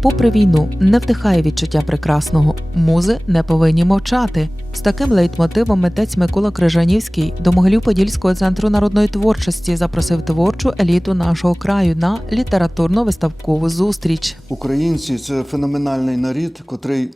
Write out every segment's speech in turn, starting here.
Попри війну, не втихає відчуття прекрасного. Музи не повинні мовчати. З таким лейтмотивом митець Микола Крижанівський до Могилів-Подільського центру народної творчості запросив творчу еліту нашого краю на літературно-виставкову зустріч. Українці це феноменальний нарід, котрий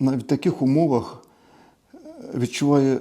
навіть в таких умовах е, відчуває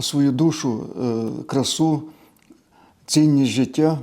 свою душу, е, красу, цінність життя.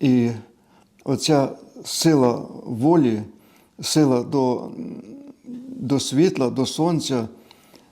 І оця сила волі, сила до, до світла, до сонця,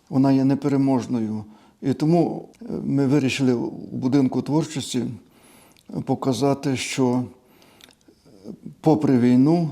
вона є непереможною. І тому е, ми вирішили у будинку творчості показати, що попри війну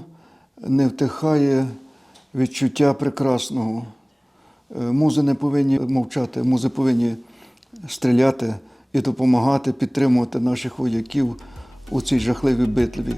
не втихає відчуття прекрасного. Е, Музи не повинні мовчати, музи повинні стріляти і допомагати підтримувати наших вояків у цій жахливій битві.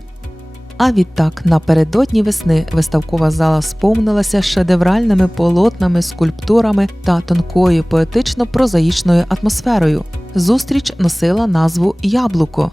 А відтак, напередодні весни виставкова зала сповнилася шедевральними полотнами, скульптурами та тонкою поетично-прозаїчною атмосферою. Зустріч носила назву Яблуко.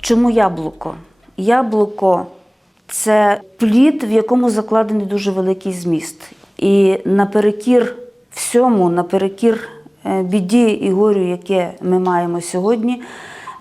Чому яблуко? Яблуко це плід, в якому закладений дуже великий зміст. І наперекір всьому, наперекір е, біді і горю, яке ми маємо сьогодні,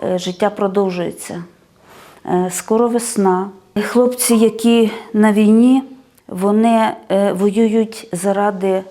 е, життя продовжується. Е, Скоро весна. Хлопці, які на війні, вони е, воюють заради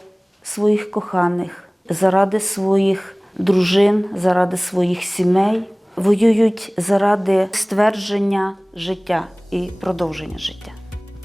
своїх коханих, заради своїх дружин, заради своїх сімей, воюють заради ствердження життя і продовження життя.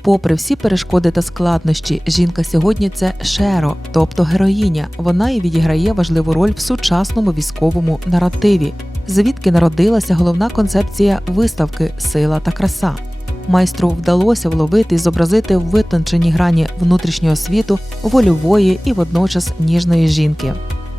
Попри всі перешкоди та складнощі, жінка сьогодні це шеро, тобто героїня. Вона і відіграє важливу роль в сучасному військовому наративі. Звідки народилася головна концепція виставки Сила та краса. Майстру вдалося вловити і зобразити в витонченій грані внутрішнього світу вольової і водночас ніжної жінки.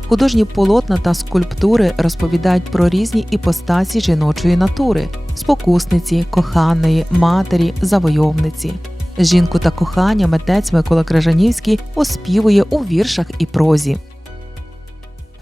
Художні полотна та скульптури розповідають про різні іпостасі жіночої натури: спокусниці, коханої, матері, завойовниці. Жінку та кохання митець Микола Крижанівський оспівує у віршах і прозі.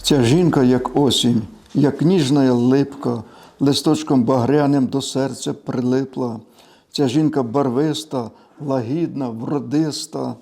Ця жінка, як осінь, як ніжна липка, листочком багряним до серця прилипла. Ця жінка барвиста, лагідна, вродиста,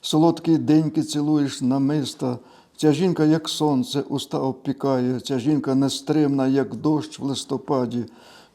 солодкі деньки цілуєш намиста. Ця жінка, як сонце, уста обпікає, ця жінка нестримна, як дощ в листопаді.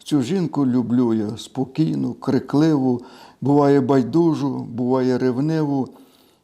Цю жінку люблю я спокійну, крикливу, буває байдужу, буває ревниву.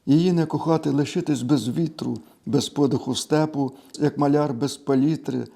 Її не кохати лишитись без вітру, без подиху степу, як маляр без палітри.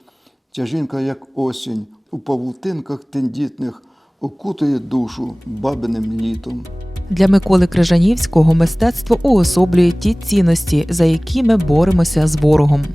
Ця жінка, як осінь, у павутинках тендітних, окутує душу бабиним літом. Для Миколи Крижанівського мистецтво уособлює ті цінності, за які ми боремося з ворогом.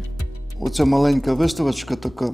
Оця маленька виставочка така,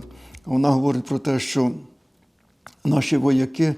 вона говорить про те, що наші вояки,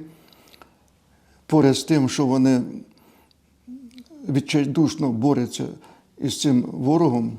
поряд з тим, що вони відчайдушно борються із цим ворогом,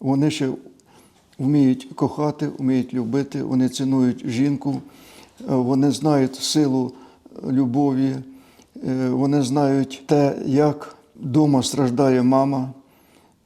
вони ще вміють кохати, вміють любити, вони цінують жінку, вони знають силу любові, е, вони знають те, як вдома страждає мама,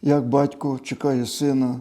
як батько чекає сина,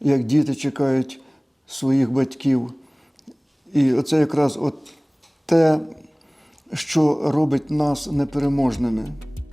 як діти чекають своїх батьків. І оце якраз от те, що робить нас непереможними.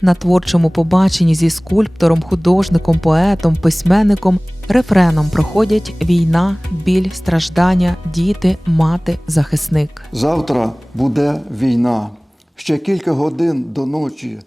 На творчому побаченні зі скульптором, художником, поетом, письменником, рефреном проходять війна, біль, страждання, діти, мати, захисник. Завтра буде війна. Ще кілька годин до ночі.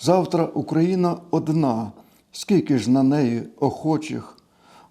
Завтра Україна одна. Скільки ж на неї охочих,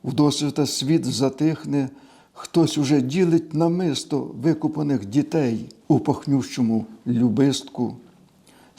вдосвіта світ затихне, хтось уже ділить намисто викупаних дітей у пахнющому любистку.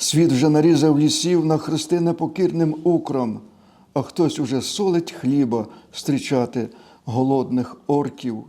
Світ вже нарізав лісів на хрести непокірним укром, а хтось уже солить хліба зустрічати голодних орків.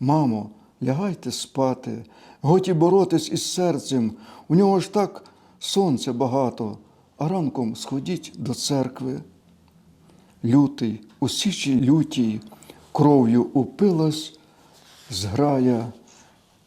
Мамо, лягайте спати, готі боротись із серцем, у нього ж так сонця багато, а ранком сходіть до церкви. Лютий, у січі лютій, кров'ю упилась зграя.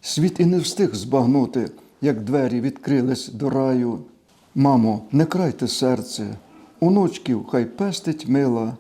Світ і не встиг збагнути, як двері відкрились до раю. Мамо, не крайте серце, онучків хай пестить мила.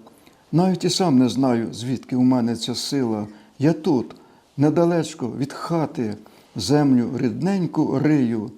Навіть і сам не знаю, звідки у мене ця сила. Я тут, недалечко від хати, землю рідненьку рию.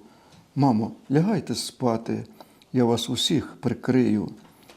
Мамо, лягайте спати, я вас усіх прикрию.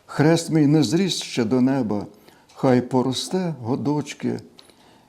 Хрест мій не зріс ще до неба, хай поросте годочки.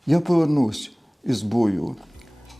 Я повернусь із бою,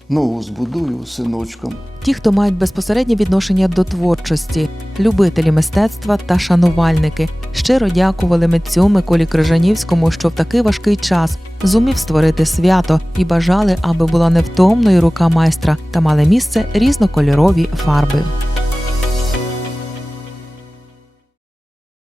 нову збудую синочком. Ті, хто мають безпосереднє відношення до творчості, любителі мистецтва та шанувальники, щиро дякували митцю Миколі Крижанівському, що в такий важкий час зумів створити свято і бажали, аби була невтомною рука майстра та мали місце різнокольорові фарби.